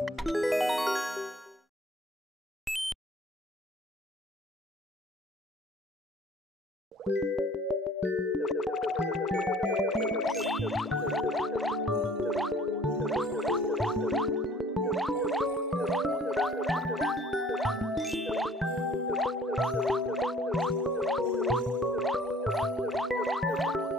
you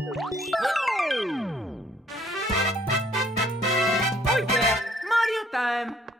Oh Mario time!